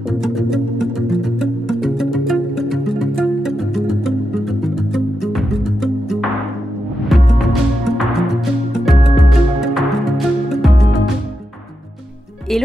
Hello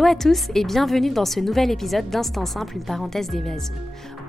à tous et bienvenue dans ce nouvel épisode d'Instant Simple, une parenthèse d'évasion.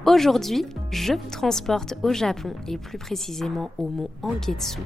Aujourd'hui, je vous transporte au Japon et plus précisément au mont Angetsu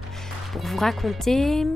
pour vous raconter...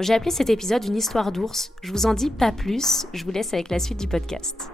J'ai appelé cet épisode une histoire d'ours, je vous en dis pas plus, je vous laisse avec la suite du podcast.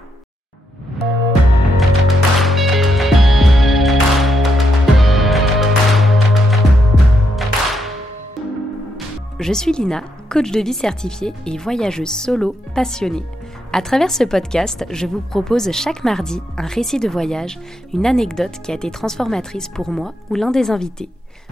Je suis Lina, coach de vie certifiée et voyageuse solo passionnée. À travers ce podcast, je vous propose chaque mardi un récit de voyage, une anecdote qui a été transformatrice pour moi ou l'un des invités.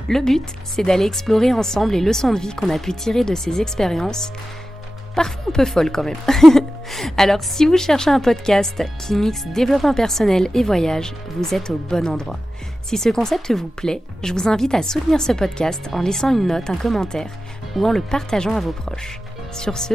Le but, c'est d'aller explorer ensemble les leçons de vie qu'on a pu tirer de ces expériences, parfois un peu folles quand même. Alors si vous cherchez un podcast qui mixe développement personnel et voyage, vous êtes au bon endroit. Si ce concept vous plaît, je vous invite à soutenir ce podcast en laissant une note, un commentaire ou en le partageant à vos proches. Sur ce,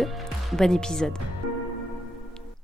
bon épisode.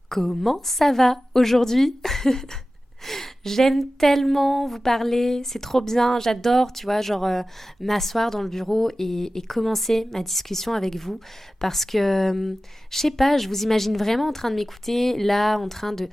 Comment ça va aujourd'hui? J'aime tellement vous parler, c'est trop bien, j'adore, tu vois, genre euh, m'asseoir dans le bureau et, commencer ma discussion avec vous parce que, je sais pas, je vous imagine vraiment en train de m'écouter, là, en train de,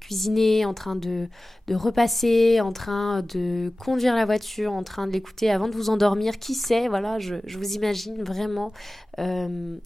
cuisiner, en train de, repasser, en train de conduire la voiture, en train de l'écouter avant de vous endormir, qui sait, voilà, je, vous imagine vraiment euh,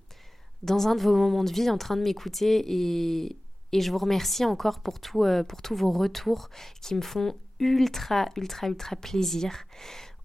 dans un de vos moments de vie en train de m'écouter et et je vous remercie encore pour, tout, euh, pour tous vos retours qui me font ultra, ultra, ultra plaisir.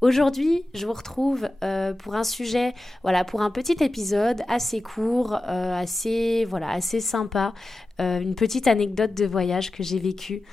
Aujourd'hui, je vous retrouve euh, pour un sujet, voilà, pour un petit épisode assez court, euh, assez, voilà, assez sympa, une petite anecdote de voyage que j'ai vécue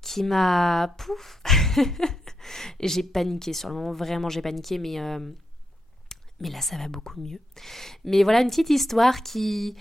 qui m'a pouf. j'ai paniqué sur le moment, vraiment j'ai paniqué, mais mais là ça va beaucoup mieux. Mais voilà une petite histoire qui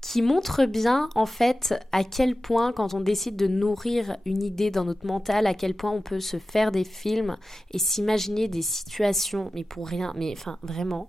qui montre bien en fait à quel point quand on décide de nourrir une idée dans notre mental, à quel point on peut se faire des films et s'imaginer des situations, mais pour rien, mais enfin vraiment.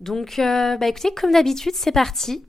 Donc euh, bah écoutez, comme d'habitude, c'est parti.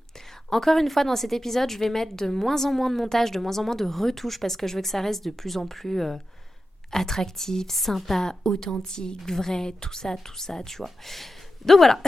Encore une fois, dans cet épisode, je vais mettre de moins en moins de montage, de moins en moins de retouches parce que je veux que ça reste de plus en plus euh, attractif, sympa, authentique, vrai, tout ça, tout ça, tu vois. Donc voilà.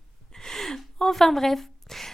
enfin bref,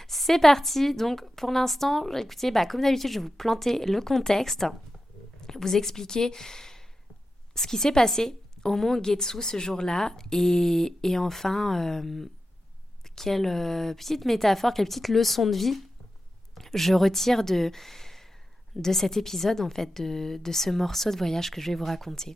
c'est parti. Donc pour l'instant, écoutez, bah, comme d'habitude, je vais vous planter le contexte, vous expliquer ce qui s'est passé au mont Getsu ce jour-là et, enfin, euh, quelle euh, petite métaphore, quelle petite leçon de vie je retire de, cet épisode, en fait, de ce morceau de voyage que je vais vous raconter.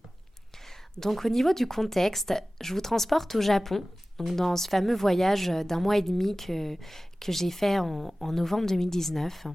Donc au niveau du contexte, je vous transporte au Japon donc dans ce fameux voyage d'un mois et demi que, que j'ai fait en, novembre 2019.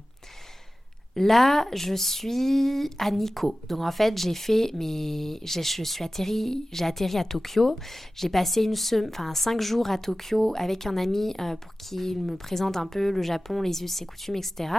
Là, je suis à Nikko. Donc en fait, j'ai fait mais je suis atterri, j'ai atterri à Tokyo. J'ai passé une enfin cinq jours à Tokyo avec un ami euh, pour qu'il me présente un peu le Japon, les us, ses coutumes, etc.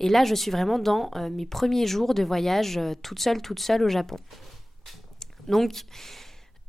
Et là, je suis vraiment dans euh, mes premiers jours de voyage euh, toute seule, toute seule au Japon. Donc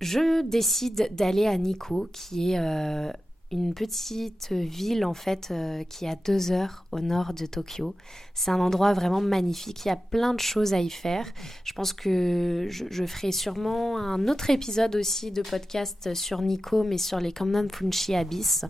je décide d'aller à Nikko, qui est euh, une petite ville en fait euh, qui est à deux heures au nord de Tokyo. C'est un endroit vraiment magnifique, il y a plein de choses à y faire. Je pense que je, ferai sûrement un autre épisode aussi de podcast sur Nikko, mais sur les Kannan Funchi Abyss.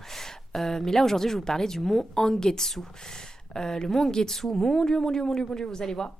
Euh, mais là aujourd'hui je vais vous parler du mont Angetsu. le mont Angetsu, mon dieu, mon dieu, mon dieu, mon dieu, vous allez voir.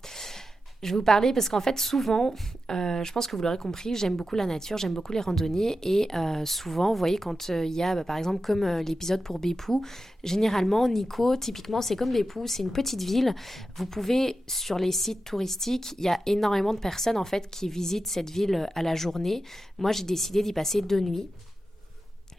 Je vais vous parler parce qu'en fait, souvent, euh, je pense que vous l'aurez compris, j'aime beaucoup la nature, j'aime beaucoup les randonnées. Et euh, souvent, vous voyez, quand euh, il y a, bah, par exemple, comme l'épisode pour Bepou, généralement, Nico, typiquement, c'est comme Bepou, c'est une petite ville. Vous pouvez, sur les sites touristiques, il y a énormément de personnes, en fait, qui visitent cette ville à la journée. Moi, j'ai décidé d'y passer deux nuits.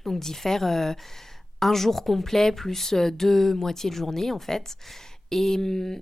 Donc, d'y faire un jour complet plus deux moitiés de journée, en fait. Et hum,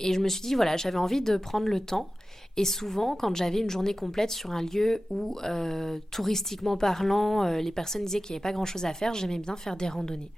et je me suis dit, voilà, j'avais envie de prendre le temps. Et souvent, quand j'avais une journée complète sur un lieu où, euh, touristiquement parlant, euh, les personnes disaient qu'il n'y avait pas grand-chose à faire, j'aimais bien faire des randonnées.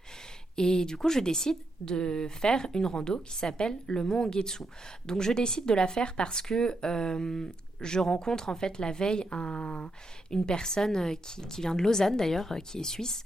Et du coup, je décide de faire une rando qui s'appelle le Mont Getsu. Donc, je décide de la faire parce que euh, je rencontre en fait la veille une personne qui, qui, vient de Lausanne d'ailleurs, qui est suisse.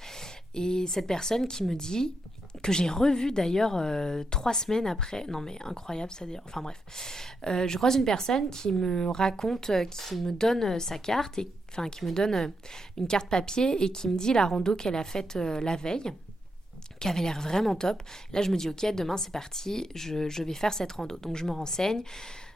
Et cette personne qui me dit que j'ai revu d'ailleurs euh, trois semaines après. Non mais incroyable ça dire. Enfin bref. Euh, je croise une personne qui me raconte, euh, qui me donne sa carte, et, enfin qui me donne une carte papier et qui me dit la rando qu'elle a faite la veille qui avait l'air vraiment top. Là, je me dis, ok, demain c'est parti, je, je, vais faire cette rando. Donc, je me renseigne.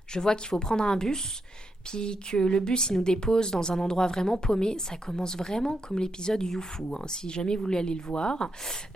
Je vois qu'il faut prendre un bus, puis que le bus il nous dépose dans un endroit vraiment paumé. Ça commence vraiment comme l'épisode Youfu, hein, si jamais vous voulez aller le voir.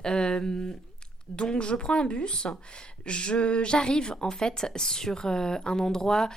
Euh, donc je prends un bus, j'arrive en fait sur euh, un endroit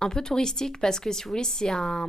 un peu touristique parce que si vous voulez c'est un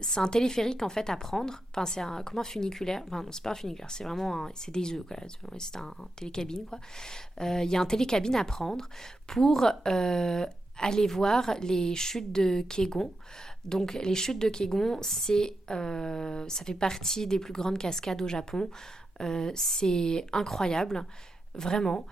c'est un téléphérique en fait à prendre. Enfin c'est un comme un funiculaire. Enfin non c'est pas un funiculaire, c'est vraiment c'est des œufs. C'est un, télécabine quoi. Euh, il y a un télécabine à prendre pour euh, aller voir les chutes de Kegon. Donc les chutes de Kegon, c'est ça fait partie des plus grandes cascades au Japon. Euh, c'est incroyable, vraiment.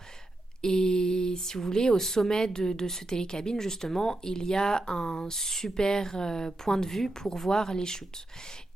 Et si vous voulez, au sommet de, ce télécabine, justement, il y a un super euh, point de vue pour voir les chutes.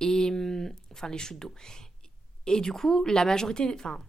Et, hum, enfin, les chutes d'eau. Et du coup, la majorité, enfin,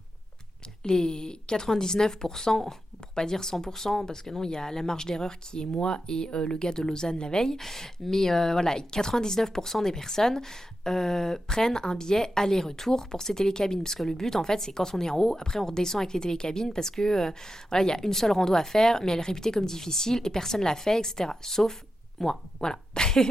les 99%, pas dire 100%, parce que non, il y a la marge d'erreur qui est moi et euh, le gars de Lausanne la veille, mais euh, voilà, 99% des personnes euh, prennent un billet aller-retour pour ces télécabines, parce que le but, en fait, c'est quand on est en haut, après on redescend avec les télécabines, parce que voilà, il y a une seule rando à faire, mais elle est réputée comme difficile et personne l'a fait, etc. Sauf moi, voilà.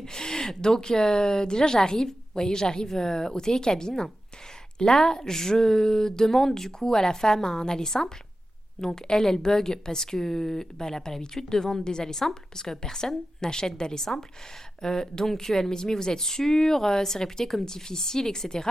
Donc déjà, j'arrive, vous voyez, j'arrive aux télécabines. Là, je demande du coup à la femme un aller simple. Donc elle, elle bug parce que bah, elle n'a pas l'habitude de vendre des allées simples, parce que personne n'achète d'allées simples. Euh, donc elle me dit mais vous êtes sûr euh, C'est réputé comme difficile, etc.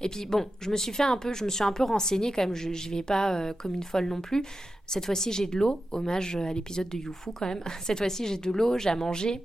Et puis bon, je me suis fait un peu, je me suis un peu renseignée quand même. Je n'y vais pas euh, comme une folle non plus. Cette fois-ci j'ai de l'eau, hommage à l'épisode de Youfu quand même. Cette fois-ci j'ai de l'eau, j'ai à manger,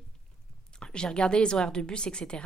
j'ai regardé les horaires de bus, etc.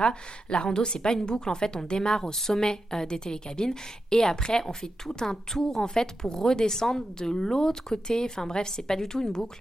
La rando, c'est pas une boucle, en fait, on démarre au sommet euh, des télécabines et après, on fait tout un tour, en fait, pour redescendre de l'autre côté. Enfin bref, c'est pas du tout une boucle.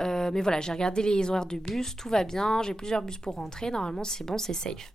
Euh, mais voilà, j'ai regardé les horaires de bus, tout va bien, j'ai plusieurs bus pour rentrer, normalement, c'est bon, c'est safe.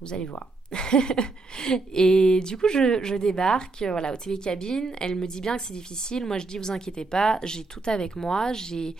Vous allez voir. et du coup, je, débarque voilà, au télécabine. Elle me dit bien que c'est difficile. Moi, je dis, vous inquiétez pas, j'ai tout avec moi. J'ai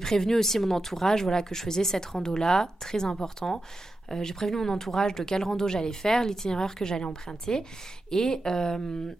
prévenu aussi mon entourage voilà, que je faisais cette rando-là, très important. Euh, j'ai prévenu mon entourage de quelle rando j'allais faire, l'itinéraire que j'allais emprunter. Et euh,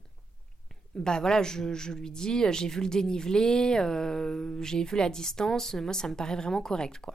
bah voilà, je, lui dis, j'ai vu le dénivelé, euh, j'ai vu la distance. Moi, ça me paraît vraiment correct. quoi.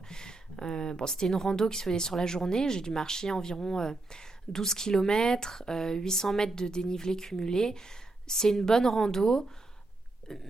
bon, c'était une rando qui se faisait sur la journée. J'ai dû marcher environ 12 km, 800 mètres de dénivelé cumulé. C'est une bonne rando,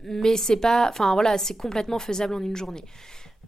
mais c'est pas. Enfin voilà, c'est complètement faisable en une journée.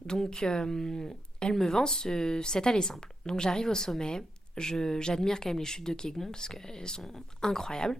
Donc, euh, elle me vend ce, cet aller simple. Donc, j'arrive au sommet. J'admire quand même les chutes de Kegon parce qu'elles sont incroyables.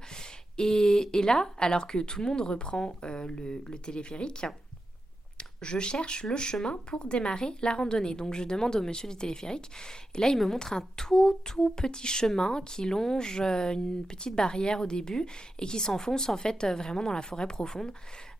Et, là, alors que tout le monde reprend euh, le, téléphérique, je cherche le chemin pour démarrer la randonnée. Donc je demande au monsieur du téléphérique. Et là, il me montre un tout tout petit chemin qui longe euh, une petite barrière au début et qui s'enfonce en fait euh, vraiment dans la forêt profonde.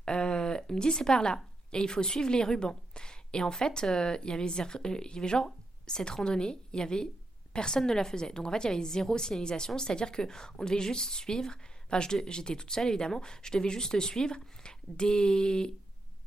Euh, il me dit c'est par là. Et il faut suivre les rubans. Et en fait, il, y avait, il y avait genre cette randonnée, il y avait personne ne la faisait. Donc en fait, il y avait zéro signalisation, c'est-à-dire que on devait juste suivre. Enfin, j'étais toute seule évidemment. Je devais juste suivre des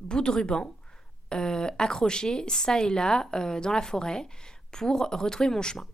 bouts de ruban euh, ça et là euh, dans la forêt pour retrouver mon chemin.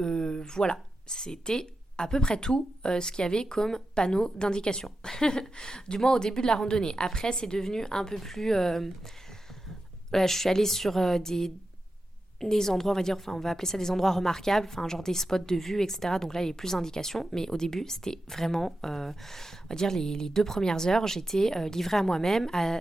Euh, voilà, c'était à peu près tout ce qu'il y avait comme panneau d'indication. du moins au début de la randonnée. Après, c'est devenu un peu plus... je suis allée sur des, endroits, on va dire, enfin on va appeler ça des endroits remarquables, genre des spots de vue, etc. Donc là il y avait plus d'indications, mais au début c'était vraiment, on va dire les, les, deux premières heures, j'étais livrée à moi-même, à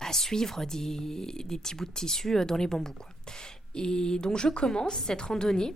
à suivre des, petits bouts de tissu euh, dans les bambous. Et donc je commence cette randonnée.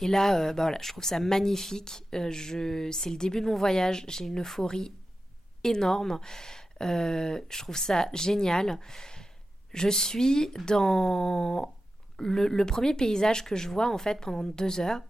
Et là, euh, bah voilà, je trouve ça magnifique. Euh, je... C'est le début de mon voyage. J'ai une euphorie énorme. je trouve ça génial. Je suis dans le, premier paysage que je vois en fait pendant deux heures.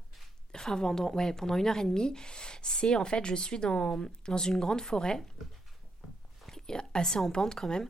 Enfin, pendant, ouais, pendant une heure et demie. C'est en fait, je suis dans, dans une grande forêt assez en pente quand même.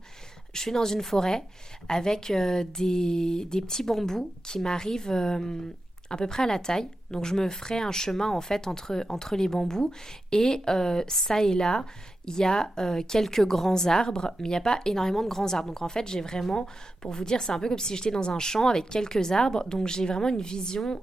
Je suis dans une forêt avec euh, des, petits bambous qui m'arrivent euh, à peu près à la taille. Donc je me ferai un chemin en fait entre, les bambous et euh, ça et là, il y a quelques grands arbres, mais il n'y a pas énormément de grands arbres. Donc en fait, j'ai vraiment, pour vous dire, c'est un peu comme si j'étais dans un champ avec quelques arbres. Donc j'ai vraiment une vision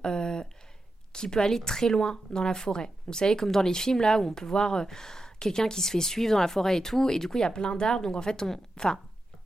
qui peut aller très loin dans la forêt. Vous savez, comme dans les films là où on peut voir quelqu'un qui se fait suivre dans la forêt et tout, et du coup il y a plein d'arbres. Donc en fait, on, enfin,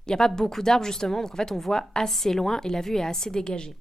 il n'y a pas beaucoup d'arbres justement. Donc en fait, on voit assez loin et la vue est assez dégagée.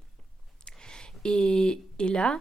Et, là,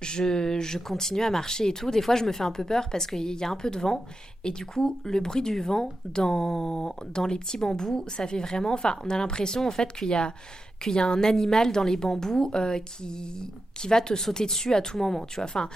je, continue à marcher et tout. Des fois, je me fais un peu peur parce qu'il y a un peu de vent. Et du coup, le bruit du vent dans, dans les petits bambous, ça fait vraiment. Enfin, on a l'impression en fait qu'il y a, qu'il y a un animal dans les bambous euh, qui, qui va te sauter dessus à tout moment. Tu vois, enfin,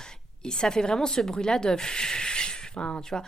ça fait vraiment ce bruit-là de. Enfin, tu vois.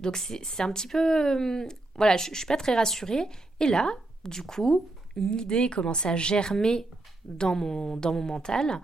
Donc, c'est un petit peu. Euh, voilà, je, je suis pas très rassurée. Et là, du coup, une idée commence à germer dans mon, dans mon mental.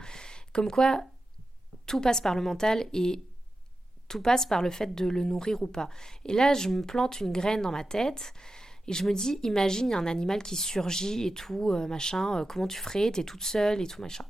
Comme quoi, tout passe par le mental et tout passe par le fait de le nourrir ou pas. Et là, je me plante une graine dans ma tête et je me dis, imagine, il y a un animal qui surgit et tout, euh, machin, euh, comment tu ferais, t'es toute seule et tout, machin.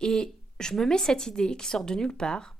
Et je me mets cette idée qui sort de nulle part.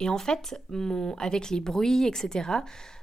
Et en fait, avec les bruits, etc.,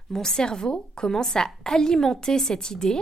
mon cerveau commence à alimenter cette idée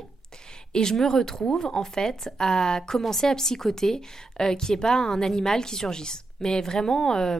et je me retrouve en fait à commencer à psychoter euh, qui est pas un animal qui surgisse. Mais vraiment, euh,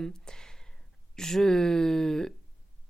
je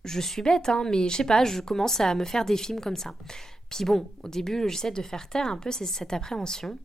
je suis bête, hein, mais je sais pas, je commence à me faire des films comme ça. Puis bon, au début, j'essaie de faire taire un peu cette appréhension.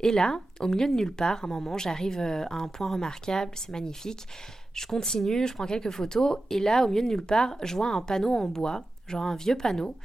Et là, au milieu de nulle part, à un moment, j'arrive euh, à un point remarquable, c'est magnifique. Je continue, je prends quelques photos, et là, au milieu de nulle part, je vois un panneau en bois, genre un vieux panneau.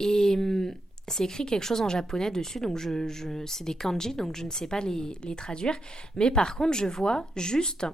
Et hum, c'est écrit quelque chose en japonais dessus, donc je, c'est des kanji, donc je ne sais pas les, traduire. Mais par contre, je vois juste,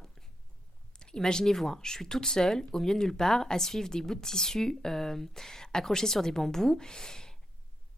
imaginez-vous, hein, je suis toute seule, au milieu de nulle part, à suivre des bouts de tissu euh, accrochés sur des bambous.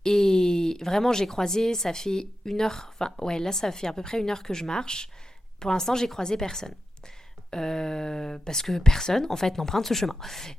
Et vraiment, j'ai croisé, ça fait une heure, enfin, ouais, là, ça fait à peu près une heure que je marche. Pour l'instant, j'ai croisé personne. Euh, parce que personne, en fait, n'emprunte ce chemin.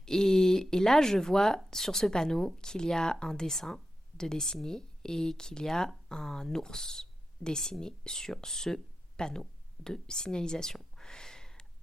et là, je vois sur ce panneau qu'il y a un dessin de dessiner et qu'il y a un ours dessiné sur ce panneau de signalisation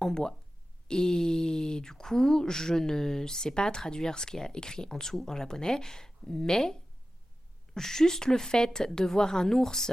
en bois. Et du coup, je ne sais pas traduire ce qui a écrit en dessous en japonais, mais juste le fait de voir un ours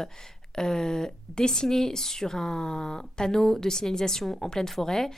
euh, dessiné sur un panneau de signalisation en pleine forêt,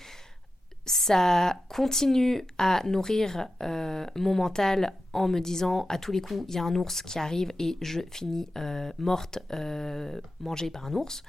ça continue à nourrir euh, mon mental en me disant à tous les coups il y a un ours qui arrive et je finis euh, morte euh, mangée par un ours.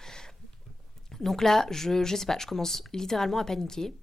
Donc là, je, je sais pas, je commence littéralement à paniquer.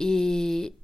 Et,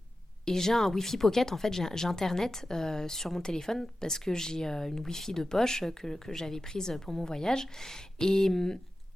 et j'ai un Wi-Fi Pocket, en fait, j'ai Internet sur mon téléphone parce que j'ai une Wi-Fi de poche que, que j'avais prise pour mon voyage. Et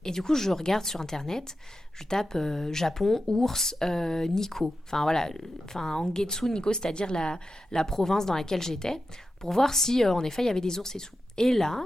et du coup, je regarde sur internet, je tape euh, Japon, ours, euh, Nikko. Enfin voilà, enfin Angetsu, Nikko, c'est-à-dire la, la, province dans laquelle j'étais, pour voir si euh, en effet il y avait des ours et tout. Et là,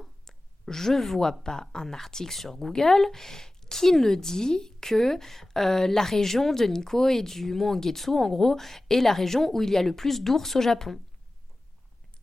je vois pas un article sur Google qui ne dit que la région de Nikko et du mont Angetsu, en gros, est la région où il y a le plus d'ours au Japon.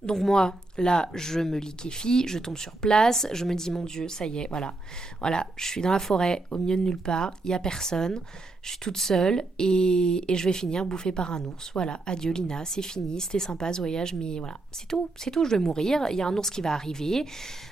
Donc moi, là, je me liquéfie, je tombe sur place, je me dis mon Dieu, ça y est, voilà, voilà, je suis dans la forêt, au milieu de nulle part, il y a personne, je suis toute seule et, je vais finir bouffée par un ours. Voilà, adieu Lina, c'est fini, c'était sympa ce voyage, mais voilà, c'est tout, c'est tout, je vais mourir. Il y a un ours qui va arriver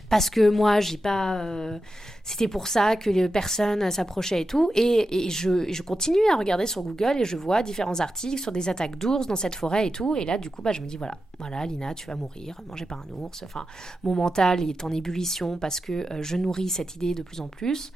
parce que moi, j'ai pas. Euh, c'était pour ça que les personnes s'approchaient et tout. Et, je, continue à regarder sur Google et je vois différents articles sur des attaques d'ours dans cette forêt et tout. Et là, du coup, bah, je me dis voilà, voilà, Lina, tu vas mourir, mangé par un ours. Enfin, mon mental est en ébullition parce que euh, je nourris cette idée de plus en plus.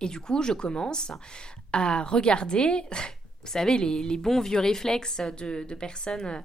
Et du coup, je commence à regarder, vous savez, les, bons vieux réflexes de, personnes euh,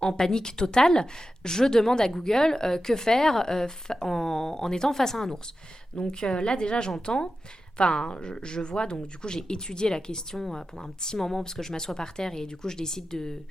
en panique totale, je demande à Google euh, que faire euh, en, étant face à un ours. Donc là déjà j'entends, enfin je, vois, donc du coup j'ai étudié la question pendant un petit moment parce que je m'assois par terre et du coup je décide de,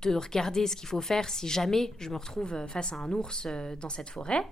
de regarder ce qu'il faut faire si jamais je me retrouve face à un ours dans cette forêt.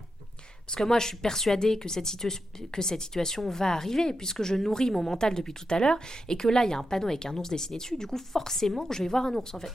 Parce que moi, je suis persuadée que cette, situation va arriver, puisque je nourris mon mental depuis tout à l'heure, et que là, il y a un panneau avec un ours dessiné dessus. Du coup, forcément, je vais voir un ours, en fait.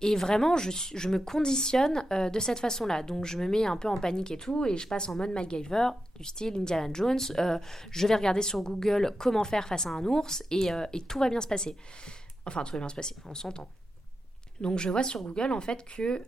Et vraiment, je, je me conditionne euh, de cette façon-là. Donc, je me mets un peu en panique et tout, et je passe en mode MacGyver, du style Indiana Jones. Euh, je vais regarder sur Google comment faire face à un ours, et, euh, et, tout va bien se passer. Enfin, tout va bien se passer, on s'entend. Donc, je vois sur Google, en fait, que,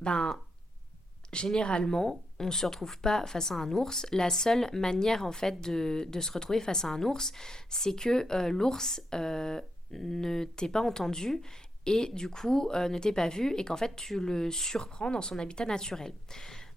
ben, généralement, on ne se retrouve pas face à un ours. La seule manière, en fait, de, se retrouver face à un ours, c'est que l'ours ne t'ait pas entendu et du coup euh, ne t'est pas vu et qu'en fait tu le surprends dans son habitat naturel.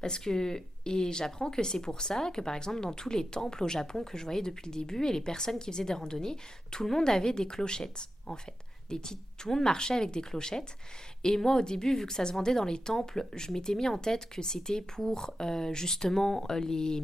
Parce que, et j'apprends que c'est pour ça que par exemple dans tous les temples au Japon que je voyais depuis le début et les personnes qui faisaient des randonnées, tout le monde avait des clochettes en fait. Des petites, tout le monde marchait avec des clochettes. Et moi au début, vu que ça se vendait dans les temples, je m'étais mis en tête que c'était pour euh, justement euh, les,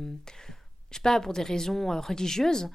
je sais pas, pour des raisons religieuses.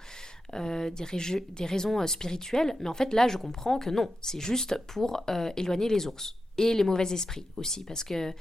Euh, des, raisons spirituelles, mais en fait là je comprends que non, c'est juste pour éloigner les ours et les mauvais esprits aussi, parce que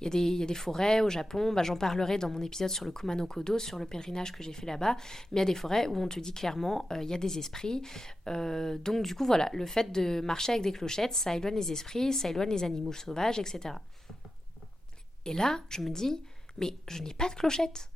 il y, a des forêts au Japon, bah, j'en parlerai dans mon épisode sur le Kumano Kodo, sur le pèlerinage que j'ai fait là-bas, mais il y a des forêts où on te dit clairement il y a des esprits. donc du coup voilà, le fait de marcher avec des clochettes, ça éloigne les esprits, ça éloigne les animaux sauvages, etc. Et là, je me dis, mais je n'ai pas de clochettes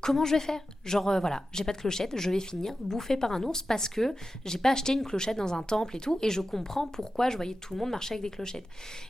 comment je vais faire? Genre, euh, voilà, j'ai pas de clochette, je vais finir bouffé par un ours parce que j'ai pas acheté une clochette dans un temple et tout, et je comprends pourquoi je voyais tout le monde marcher avec des clochettes.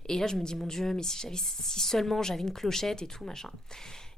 Et là, je me dis, mon Dieu, mais si, j'avais, si seulement j'avais une clochette et tout, machin.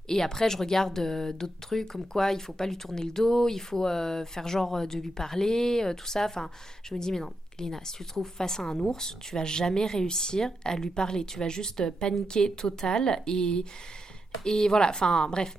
Et après, je regarde euh, d'autres trucs comme quoi il faut pas lui tourner le dos, il faut euh, faire genre de lui parler, tout ça. Enfin, je me dis, mais non, Léna, si tu te trouves face à un ours, tu vas jamais réussir à lui parler. Tu vas juste paniquer total et, et voilà, enfin, bref.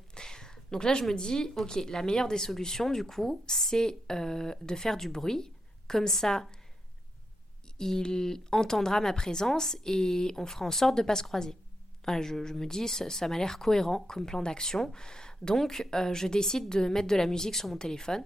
Donc là, je me dis, ok, la meilleure des solutions, du coup, c'est euh, de faire du bruit. Comme ça, il entendra ma présence et on fera en sorte de ne pas se croiser. Je, me dis, ça, m'a l'air cohérent comme plan d'action. Donc, euh, je décide de mettre de la musique sur mon téléphone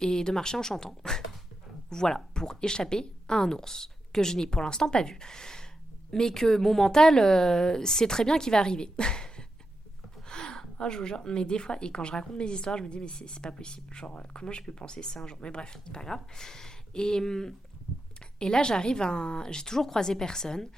et de marcher en chantant. voilà, pour échapper à un ours que je n'ai pour l'instant pas vu. Mais que mon mental euh, sait très bien qu'il va arriver. Oh, je vous jure. Mais des fois, et quand je raconte mes histoires, je me dis, mais c'est pas possible. Genre, euh, comment j'ai pu penser ça un jour Mais bref, pas grave. Et, hum, et là, j'arrive à. J'ai toujours croisé personne.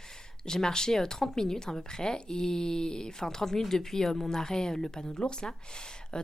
J'ai marché 30 euh, minutes à peu près, et enfin 30 minutes depuis euh, mon arrêt, le panneau de l'ours là,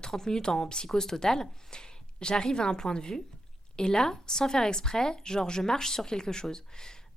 30 minutes en psychose totale. J'arrive à un point de vue, et là, sans faire exprès, genre je marche sur quelque chose.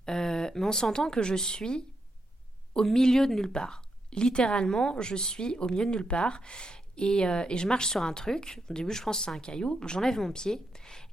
mais on s'entend que je suis au milieu de nulle part littéralement, je suis au milieu de nulle part euh, et, je marche sur un truc. Au début, je pense que c'est un caillou. J'enlève mon pied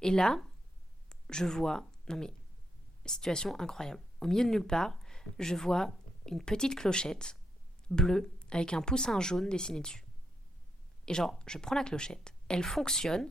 et là, je vois. Non mais, situation incroyable. Au milieu de nulle part, je vois une petite clochette bleue avec un poussin jaune dessiné dessus. Et genre, je prends la clochette, elle fonctionne.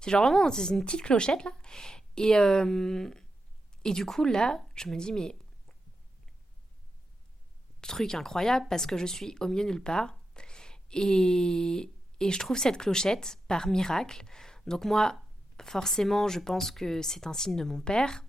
C'est genre vraiment, c'est une petite clochette là. Et, euh, et du coup, là, je me dis, mais truc incroyable parce que je suis au milieu nulle part. Et, et je trouve cette clochette par miracle. Donc moi, forcément, je pense que c'est un signe de mon père.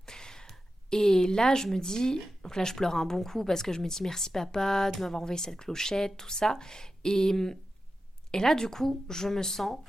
Et là, je me dis, donc là, je pleure un bon coup parce que je me dis merci papa de m'avoir envoyé cette clochette, tout ça. Et, et là, du coup, je me sens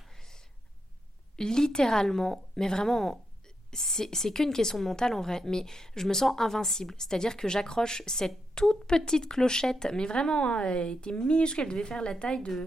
littéralement, mais vraiment c'est qu'une question de mental en vrai, mais je me sens invincible. C'est-à-dire que j'accroche cette toute petite clochette, mais vraiment, hein, elle était minuscule, elle devait faire la taille de.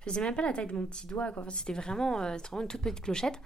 Je faisais même pas la taille de mon petit doigt, quoi. c'était vraiment, euh, vraiment une toute petite clochette.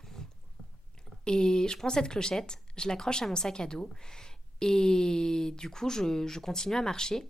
Et je prends cette clochette, je l'accroche à mon sac à dos, et du coup, je, je continue à marcher.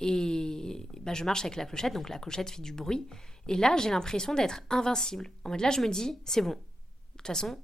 Et bah, je marche avec la clochette, donc la clochette fait du bruit. Et là, j'ai l'impression d'être invincible. En mode là, je me dis, c'est bon. De toute façon,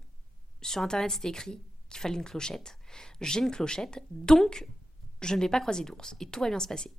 sur internet c'était écrit qu'il fallait une clochette. J'ai une clochette, donc je ne vais pas croiser d'ours et tout va bien se passer.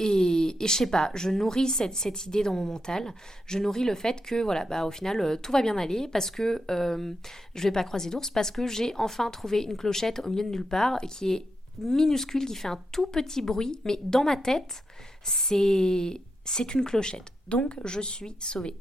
Et, et je sais pas, je nourris cette, idée dans mon mental. Je nourris le fait que, voilà, bah, au final, euh, tout va bien aller parce que euh, je vais pas croiser d'ours, parce que j'ai enfin trouvé une clochette au milieu de nulle part qui est minuscule, qui fait un tout petit bruit, mais dans ma tête, c'est c'est une clochette. Donc, je suis sauvée.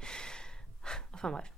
Enfin bref.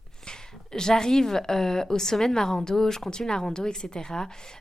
J'arrive euh, au sommet de ma rando, je continue la rando, etc.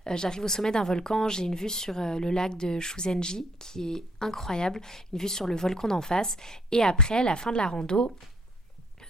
Euh, j'arrive au sommet d'un volcan, j'ai une vue sur euh, le lac de Shuzenji qui est incroyable, une vue sur le volcan d'en face. Et après, la fin de la rando,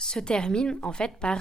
se termine en fait par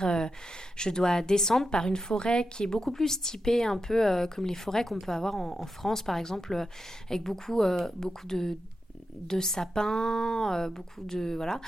je dois descendre par une forêt qui est beaucoup plus typée un peu comme les forêts qu'on peut avoir en, France par exemple avec beaucoup beaucoup de sapins beaucoup de voilà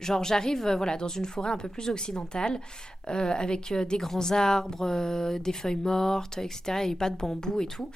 genre j'arrive voilà dans une forêt un peu plus occidentale avec des grands arbres des feuilles mortes etc et pas de bambou et tout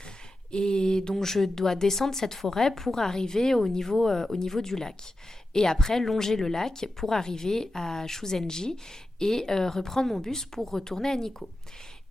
et donc je dois descendre cette forêt pour arriver au niveau, au niveau du lac et après longer le lac pour arriver à Shuzenji et euh, reprendre mon bus pour retourner à Nikko.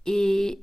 Et,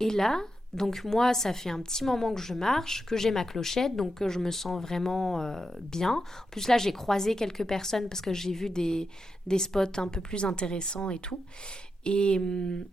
et là, donc moi, ça fait un petit moment que je marche, que j'ai ma clochette, donc je me sens vraiment euh, bien. En plus là, j'ai croisé quelques personnes parce que j'ai vu des, des, spots un peu plus intéressants et tout. Et hum,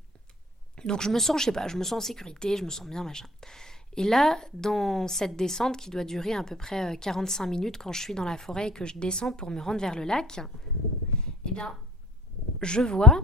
donc je me sens, je sais pas, je me sens en sécurité, je me sens bien, machin. Et là, dans cette descente qui doit durer à peu près 45 euh, minutes quand je suis dans la forêt et que je descends pour me rendre vers le lac, eh bien, je vois,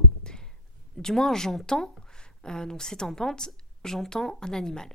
du moins j'entends, euh, donc c'est en pente, j'entends un animal.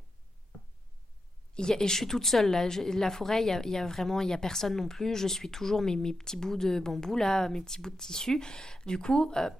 et je suis toute seule là. la forêt, il y, a, vraiment, il y a personne non plus. Je suis toujours mes, mes, petits bouts de bambou là, mes petits bouts de tissu. Du coup, euh,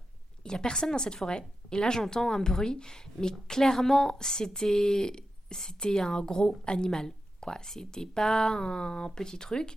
il y a personne dans cette forêt. Et là, j'entends un bruit, mais clairement, c'était c'était un gros animal, quoi. C'était pas un petit truc.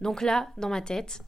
Donc là, dans ma tête,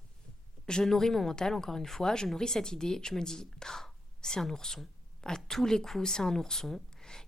je nourris mon mental, encore une fois, je nourris cette idée, je me dis, oh, c'est un ourson. À tous les coups, c'est un ourson.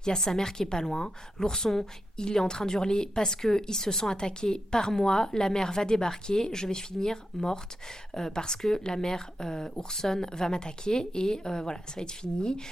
Il y a sa mère qui est pas loin. L'ourson, il est en train d'hurler parce qu'il se sent attaqué par moi. La mère va débarquer. Je vais finir morte euh, parce que la mère euh, ourson va m'attaquer. Et euh, voilà, ça va être fini.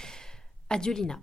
Adieu Lina.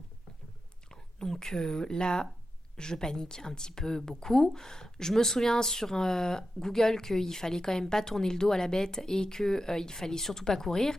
Donc là, je panique un petit peu beaucoup. Je me souviens sur euh, Google qu'il fallait quand même pas tourner le dos à la bête et qu'il euh, fallait surtout pas courir.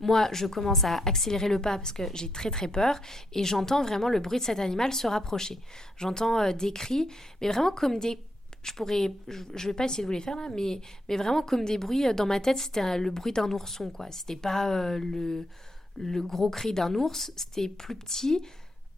Moi, je commence à accélérer le pas parce que j'ai très très peur et j'entends vraiment le bruit de cet animal se rapprocher. J'entends euh, des cris, mais vraiment comme des je pourrais je, vais pas essayer de vous les faire là mais mais vraiment comme des bruits dans ma tête c'était le bruit d'un ourson quoi c'était pas le le gros cri d'un ours c'était plus petit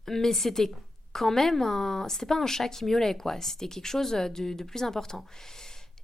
mais c'était quand même. C'était pas un chat qui miaulait, quoi. C'était quelque chose de, plus important.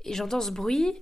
Et j'entends ce bruit,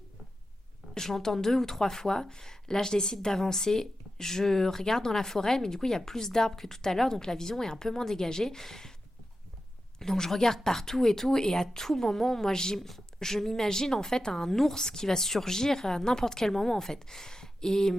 je l'entends deux ou trois fois. Là, je décide d'avancer. Je regarde dans la forêt, mais du coup, il y a plus d'arbres que tout à l'heure, donc la vision est un peu moins dégagée. Donc je regarde partout et tout, et à tout moment, moi, je m'imagine en fait un ours qui va surgir à n'importe quel moment, en fait. Et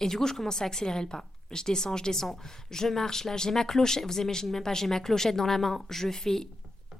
du coup, je commence à accélérer le pas je descends, je descends, je marche là, j'ai ma clochette, vous imaginez même pas, j'ai ma clochette dans la main, je fais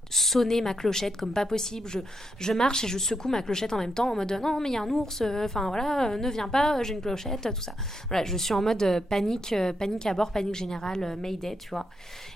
sonner ma clochette comme pas possible, je, marche et je secoue ma clochette en même temps en mode non mais il y a un ours, euh, enfin voilà, euh, ne viens pas, j'ai une clochette, tout ça. Voilà, je suis en mode euh, panique, panique à bord, panique générale, Mayday, tu vois.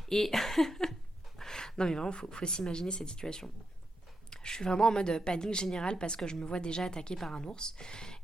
Et non mais vraiment, faut, faut s'imaginer cette situation. Je suis vraiment en mode panique générale parce que je me vois déjà attaquée par un ours.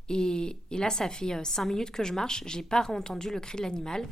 Et, là, ça fait 5 euh, minutes que je marche, j'ai pas entendu le cri de l'animal.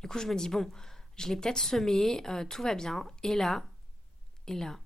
Du coup, je me dis, bon, je l'ai peut-être semé, euh, tout va bien. Et là, et là,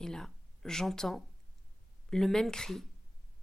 et là, j'entends le même cri,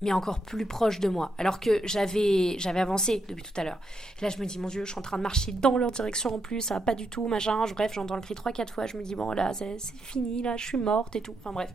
mais encore plus proche de moi. Alors que j'avais, j'avais avancé depuis tout à l'heure. là, je me dis, mon Dieu, je suis en train de marcher dans leur direction en plus, ça va pas du tout, machin. Bref, j'entends le cri 3-4 fois. Je me dis, bon, là, c'est fini, là, je suis morte et tout. Enfin, bref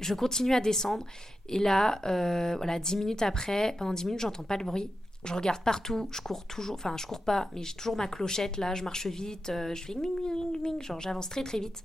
je continue à descendre. Et là, euh, voilà, dix minutes après, pendant dix minutes, j'entends pas le bruit. Je regarde partout, je cours toujours, enfin, je cours pas, mais j'ai toujours ma clochette là, je marche vite, euh, je fais ming, ming, ming, genre j'avance très très vite.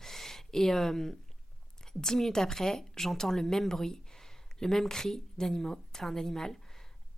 Et euh, dix minutes après, j'entends le même bruit, le même cri d'animal, enfin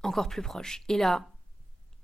encore plus proche. Et là,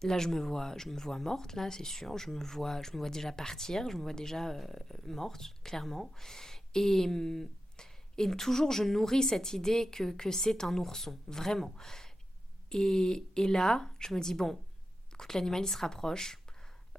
là, je me vois, je me vois morte, là, c'est sûr. Je me vois, je me vois déjà partir, je me vois déjà morte, clairement. Et hum, et toujours, je nourris cette idée que, c'est un ourson, vraiment. Et, là, je me dis, bon, écoute, l'animal, il se rapproche.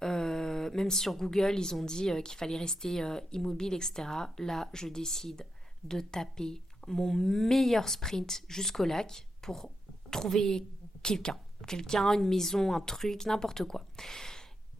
Euh, même sur Google, ils ont dit euh, qu'il fallait rester euh, immobile, etc. Là, je décide de taper mon meilleur sprint jusqu'au lac pour trouver quelqu'un. Quelqu'un, une maison, un truc, n'importe quoi.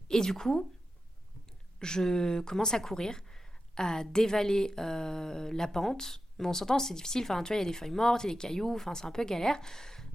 Et du coup, je commence à courir, à dévaler la pente, mais on s'entend, c'est difficile. Enfin, tu vois, il y a des feuilles mortes, il y a des cailloux, enfin, c'est un peu galère.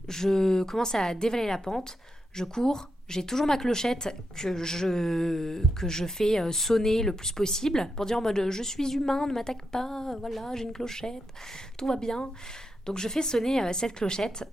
Je commence à dévaler la pente, je cours, j'ai toujours ma clochette que je, que je fais euh, sonner le plus possible pour dire en mode je suis humain, ne m'attaque pas, voilà, j'ai une clochette, tout va bien. Donc je fais sonner euh, cette clochette.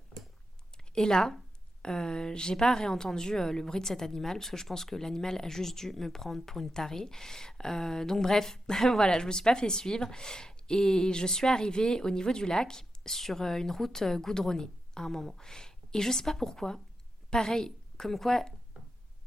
Et là, Euh, j'ai pas réentendu euh, le bruit de cet animal parce que je pense que l'animal a juste dû me prendre pour une tarée. Donc bref, voilà, je me suis pas fait suivre et je suis arrivée au niveau du lac sur une route goudronnée à un moment. Et je sais pas pourquoi, pareil, comme quoi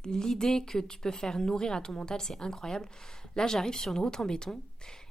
l'idée que tu peux faire nourrir à ton mental, c'est incroyable. Là, j'arrive sur une route en béton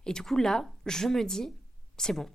et du coup là, je me dis, c'est bon,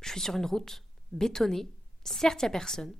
je suis sur une route bétonnée. Certes, il n'y a personne,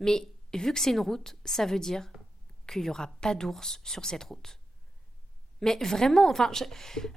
mais vu que c'est une route, ça veut dire qu'il n'y aura pas d'ours sur cette route. Mais vraiment, enfin,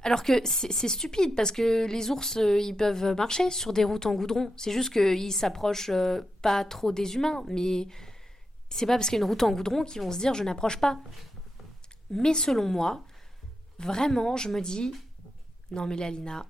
alors que c'est stupide parce que les ours, euh, ils peuvent marcher sur des routes en goudron. C'est juste qu'ils s'approchent euh, pas trop des humains, mais c'est pas parce qu'il y a une route en goudron qu'ils vont se dire je n'approche pas. Mais selon moi, vraiment, je me dis non mais Lalina,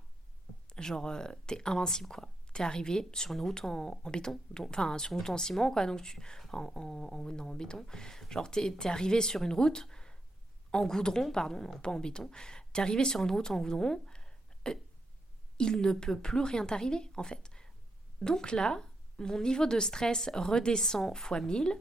genre euh, t'es invincible quoi t'es arrivé sur une route en, béton, donc, enfin sur une route en ciment, quoi, donc tu, en, en, non, en béton. Genre, t'es es arrivé sur une route en goudron, pardon, pas en béton. T'es arrivé sur une route en goudron, euh, il ne peut plus rien t'arriver, en fait. Donc là, mon niveau de stress redescend fois 1000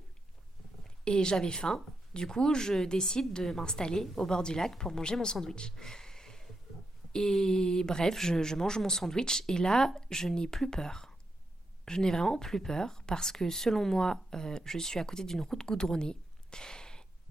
et j'avais faim. Du coup, je décide de m'installer au bord du lac pour manger mon sandwich. Et bref, je, mange mon sandwich et là, je n'ai plus peur. Je n'ai vraiment plus peur parce que selon moi, euh, je suis à côté d'une route goudronnée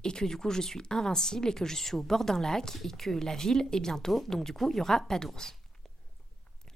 et que du coup, je suis invincible et que je suis au bord d'un lac et que la ville est bientôt, donc du coup, il n'y aura pas d'ours.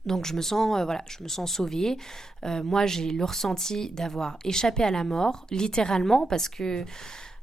Donc je me sens, euh, voilà, je me sens sauvée. Euh, moi, j'ai le ressenti d'avoir échappé à la mort, littéralement, parce que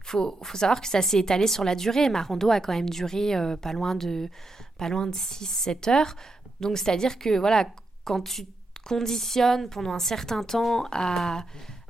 faut, savoir que ça s'est étalé sur la durée. Ma rando a quand même duré pas loin de pas loin de 6-7 heures. Donc c'est-à-dire que voilà, quand tu conditionnes pendant un certain temps à,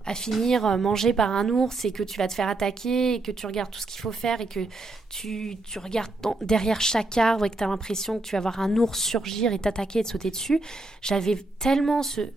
à finir mangé par un ours et que tu vas te faire attaquer et que tu regardes tout ce qu'il faut faire et que tu, tu regardes derrière chaque arbre et que tu as l'impression que tu vas voir un ours surgir et t'attaquer et te sauter dessus, j'avais tellement ce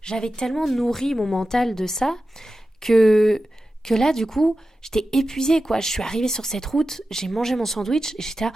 j'avais tellement nourri mon mental de ça que que là du coup, j'étais épuisée quoi, je suis arrivée sur cette route, j'ai mangé mon sandwich et j'étais là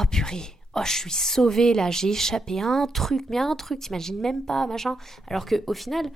oh purée, oh je suis sauvée là, j'ai échappé à un truc, mais un truc, t'imagines même pas, machin. Alors que au final,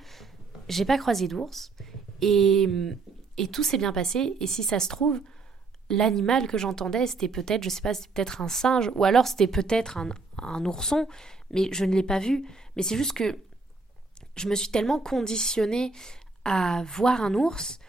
j'ai pas croisé d'ours et, et tout s'est bien passé. Et si ça se trouve, l'animal que j'entendais, c'était peut-être, je sais pas, c'était peut-être un singe ou alors c'était peut-être un, un ourson, mais je ne l'ai pas vu. Mais c'est juste que je me suis tellement conditionnée à voir un ours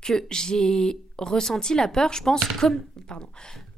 que j'ai ressenti la peur, je pense, comme, pardon,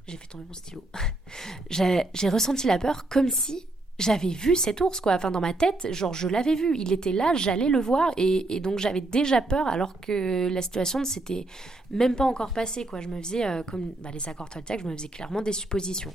j'ai fait tomber mon stylo. j'ai ressenti la peur comme si j'avais vu cet ours, quoi. Enfin, dans ma tête, genre, je l'avais vu. Il était là, j'allais le voir. Et, donc, j'avais déjà peur alors que la situation ne s'était même pas encore passée, quoi. Je me faisais, euh, comme bah, les accords Toltec, je me faisais clairement des suppositions.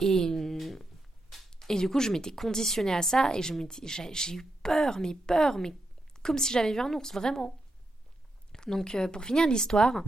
Et, et du coup, je m'étais conditionnée à ça. Et j'ai eu peur, mais peur, mais comme si j'avais vu un ours, vraiment. Donc, euh, pour finir l'histoire,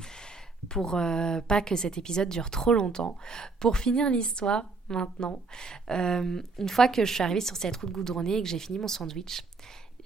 pour euh, pas que cet épisode dure trop longtemps. Pour finir l'histoire maintenant, euh, une fois que je suis arrivée sur cette route goudronnée et que j'ai fini mon sandwich,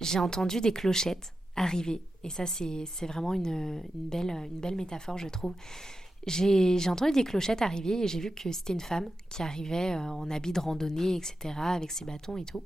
j'ai entendu des clochettes arriver. Et ça, c'est vraiment une, belle, métaphore, je trouve. J'ai entendu des clochettes arriver et j'ai vu que c'était une femme qui arrivait euh, en habit de randonnée, etc., avec ses bâtons et tout.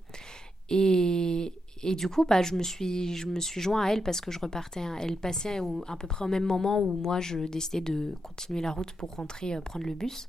Et, du coup, bah, je, me suis, joint à elle parce que je repartais. Hein. Elle passait à peu près au même moment où moi, je décidais de continuer la route pour rentrer euh, prendre le bus.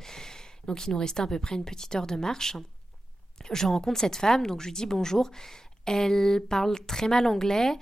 Donc, il nous restait à peu près une petite heure de marche. Je rencontre cette femme, donc je lui dis bonjour. Elle parle très mal anglais.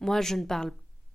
Moi, je ne parle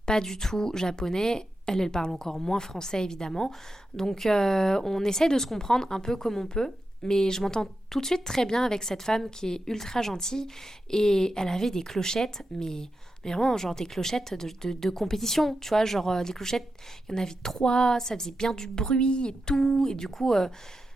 pas du tout japonais. Elle, elle parle encore moins français, évidemment. Donc, euh, on essaie de se comprendre un peu comme on peut mais je m'entends tout de suite très bien avec cette femme qui est ultra gentille et elle avait des clochettes, mais, mais vraiment genre des clochettes de, de, compétition, tu vois, genre euh, des clochettes, il y en avait trois, ça faisait bien du bruit et tout, et du coup euh,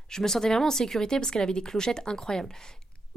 je me sentais vraiment en sécurité parce qu'elle avait des clochettes incroyables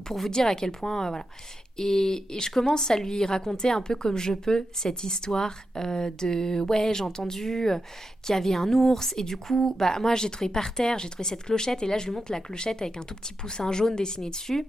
pour vous dire à quel point, euh, voilà. Et, je commence à lui raconter un peu comme je peux cette histoire euh, de ouais, j'ai entendu euh, qu'il y avait un ours et du coup, bah moi j'ai trouvé par terre, j'ai trouvé cette clochette et là je lui montre la clochette avec un tout petit poussin jaune dessiné dessus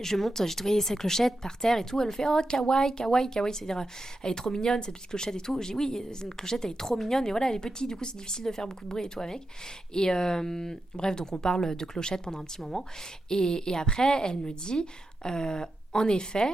je monte, j'ai trouvé cette clochette par terre et tout. Elle fait Oh, kawaii, kawaii, kawaii. C'est-à-dire, elle est trop mignonne, cette petite clochette et tout. J'ai Oui, une clochette, elle est trop mignonne. Et voilà, elle est petite, du coup, c'est difficile de faire beaucoup de bruit et tout avec. Et euh, bref, donc on parle de clochette pendant un petit moment. Et, après, elle me dit euh, En effet,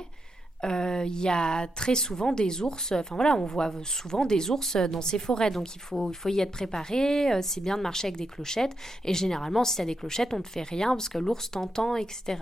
euh, il y a très souvent des ours, enfin voilà, on voit souvent des ours dans ces forêts, donc il faut, il faut y être préparé, euh, c'est bien de marcher avec des clochettes, et généralement si tu as des clochettes, on ne fait rien parce que l'ours t'entend, etc.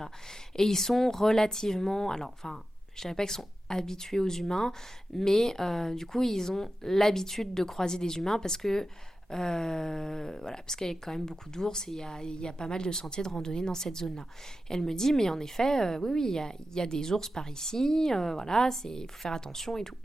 Et ils sont relativement, alors enfin, je dirais pas qu'ils sont habitués aux humains, mais euh, du coup ils ont l'habitude de croiser des humains parce que euh, voilà, parce qu'il y a quand même beaucoup d'ours et il y, a, pas mal de sentiers de randonnée dans cette zone-là. Elle me dit, mais en effet, euh, oui, oui, il y, a, des ours par ici, euh, voilà, il faut faire attention et tout.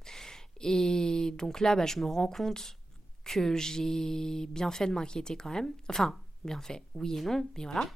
Et donc là, bah, je me rends compte que j'ai bien fait de m'inquiéter quand même. Enfin, bien fait, oui et non, mais voilà.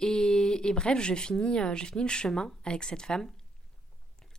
Et, et bref, je finis, je finis le chemin avec cette femme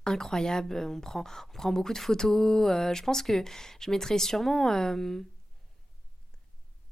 incroyable. On prend, on prend beaucoup de photos. je pense que je mettrai sûrement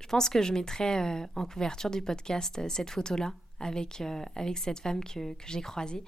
je pense que je mettrai euh, en couverture du podcast euh, cette photo-là avec, euh, avec cette femme que, que j'ai croisée.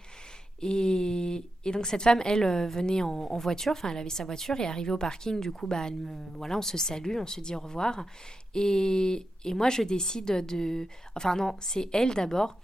Et, et, donc cette femme, elle venait en, voiture, enfin elle avait sa voiture et arrivée au parking, du coup, bah, voilà, on se salue, on se dit au revoir. Et, et moi, je décide de... Enfin non, c'est elle d'abord.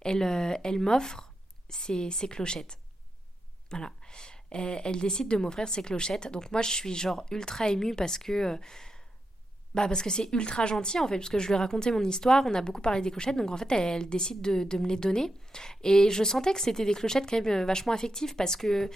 Elle, elle m'offre ses, ses, clochettes. Voilà. Elle, elle décide de m'offrir ses clochettes. Donc moi, je suis genre ultra émue parce que... Bah parce que c'est ultra gentil en fait, parce que je lui ai raconté mon histoire, on a beaucoup parlé des clochettes, donc en fait elle, décide de, me les donner. Et je sentais que c'était des clochettes quand même euh, vachement affectives parce que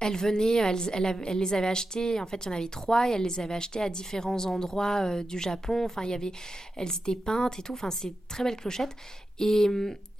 elle venait, elle, elle, les avait achetées, en fait il y en avait trois, et elle les avait achetées à différents endroits euh, du Japon, enfin il y avait, elles étaient peintes et tout, enfin c'est très belles clochettes. Et,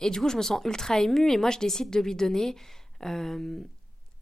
et, du coup je me sens ultra émue et moi je décide de lui donner euh,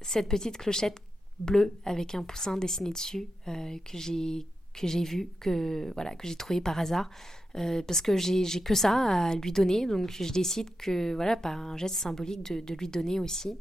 cette petite clochette bleue avec un poussin dessiné dessus que j'ai que j'ai vu, que voilà, que j'ai trouvé par hasard, euh, parce que j'ai que ça à lui donner, donc je décide que voilà, par un geste symbolique, de, lui donner aussi.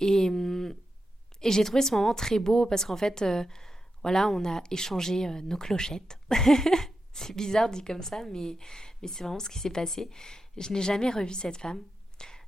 Et, mm, et j'ai trouvé ce moment très beau parce qu'en fait, euh, voilà, on a échangé euh, nos clochettes. c'est bizarre dit comme ça, mais, mais c'est vraiment ce qui s'est passé. Je n'ai jamais revu cette femme.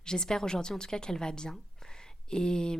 J'espère aujourd'hui en tout cas qu'elle va bien. Et,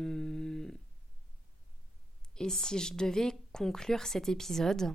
et si je devais conclure cet épisode,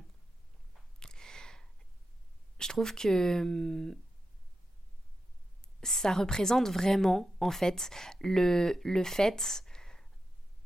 je trouve que hum, ça représente vraiment, en fait, le, le fait,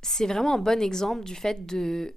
c'est vraiment un bon exemple du fait de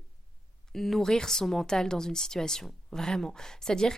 nourrir son mental dans une situation, vraiment. C'est-à-dire,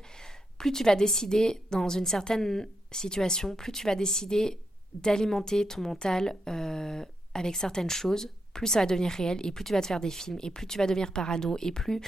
plus tu vas décider dans une certaine situation, plus tu vas décider d'alimenter ton mental euh, avec certaines choses, plus ça va devenir réel et plus tu vas te faire des films et plus tu vas devenir parano et plus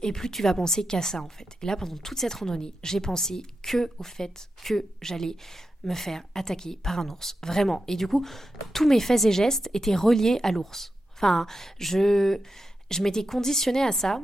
et plus tu vas penser qu'à ça en fait. Et là pendant toute cette randonnée, j'ai pensé que au fait que j'allais me faire attaquer par un ours, vraiment. Et du coup, tous mes faits et gestes étaient reliés à l'ours. Enfin, je je m'étais conditionnée à ça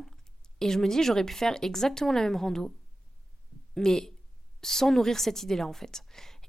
et je me dis j'aurais pu faire exactement la même rando mais sans nourrir cette idée-là en fait.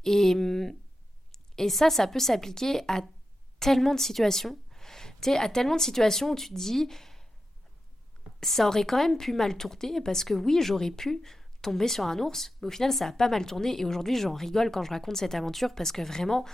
Et et ça, ça peut s'appliquer à tellement de situations. Tu sais, à tellement de situations où tu te dis, ça aurait quand même pu mal tourner, parce que oui, j'aurais pu tomber sur un ours, mais au final, ça a pas mal tourné, et aujourd'hui, j'en rigole quand je raconte cette aventure, parce que vraiment,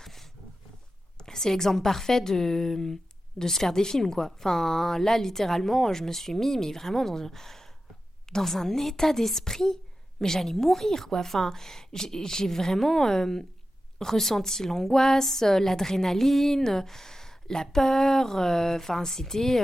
c'est l'exemple parfait de, de se faire des films, quoi. Enfin, là, littéralement, je me suis mis, mais vraiment dans un, dans un état d'esprit, mais j'allais mourir, quoi. Enfin, j'ai vraiment... Euh, ressenti l'angoisse, euh, l'adrénaline, euh, la peur. Euh, enfin, c'était.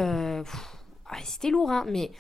c'était lourd, hein, mais.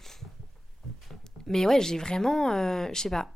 Mais ouais, j'ai vraiment. je sais pas.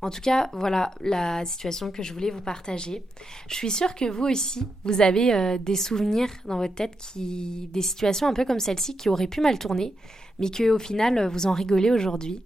En tout cas, voilà la situation que je voulais vous partager. Je suis sûre que vous aussi, vous avez des souvenirs dans votre tête qui, des situations un peu comme celle-ci qui auraient pu mal tourner, mais que au final vous en rigolez aujourd'hui.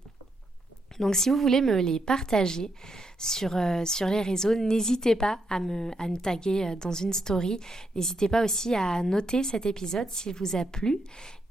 Donc, si vous voulez me les partager, sur, euh, sur les réseaux. N'hésitez pas à me, à taguer euh, dans une story. N'hésitez pas aussi à noter cet épisode s'il vous a plu.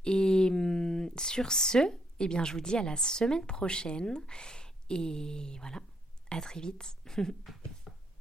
Et hum, sur ce, eh bien, je vous dis à la semaine prochaine. Et voilà, à très vite.